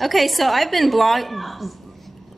Okay, so I've been blog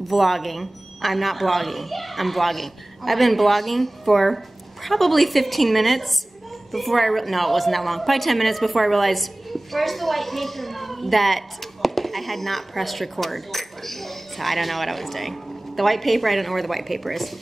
vlogging. I'm not blogging. I'm vlogging. I've been blogging for probably 15 minutes before I re- no, it wasn't that long. Probably 10 minutes before I realized Where's the white paper, Mommy? that I had not pressed record. So I don't know what I was doing. The white paper, I don't know where the white paper is.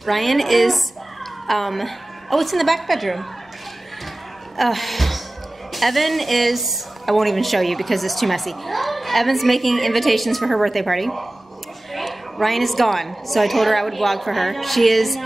Rhyan is, um, oh, it's in the back bedroom. Uh, Evynn is, I won't even show you because it's too messy. Evynn's making invitations for her birthday party. Rhyan is gone, so I told her I would vlog for her. She is,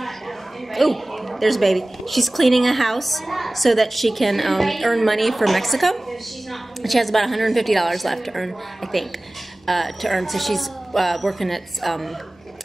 ooh, there's a baby. She's cleaning a house so that she can um, earn money for Mexico. She has about $150 left to earn, I think, uh, to earn. So she's uh, working at um,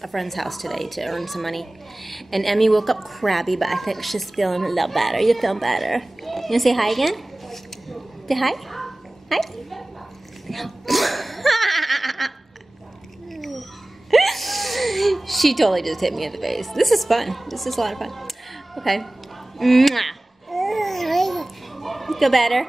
a friend's house today to earn some money. And Emmy woke up crabby, but I think she's feeling a little better. You feel better. You want to say hi again? Say? Hi? She totally just hit me in the face. This is fun. This is a lot of fun. Okay. Mwah. You feel better?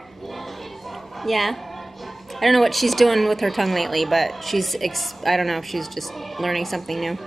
Yeah. I don't know what she's doing with her tongue lately, but she's, ex- I don't know, if she's just learning something new.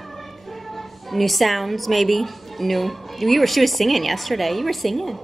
New sounds, maybe. New. You were, she was singing yesterday. You were singing.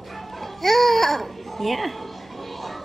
Oh. Yeah.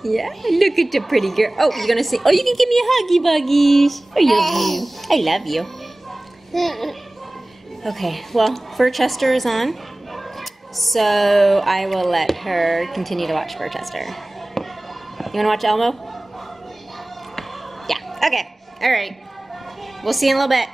Yeah. Look at the pretty girl. Oh, you're gonna sing. Oh, you can give me a huggy buggies. I love you. I love you. Okay. Well, Furchester is on, so I will let her continue to watch Furchester. You wanna watch Elmo? Yeah. Okay. All right. We'll see you in a little bit.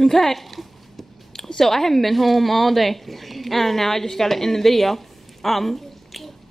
Okay. So I haven't been home all day, and now I just got it in the video. Um,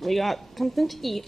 we got something to eat,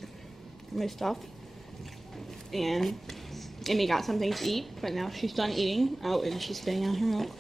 my stuff, and Emmy got something to eat, but now she's done eating. Oh, and she's spitting out her milk.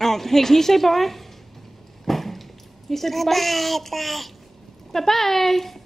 Um, hey, can you say bye? You said bye. Bye bye. Bye bye.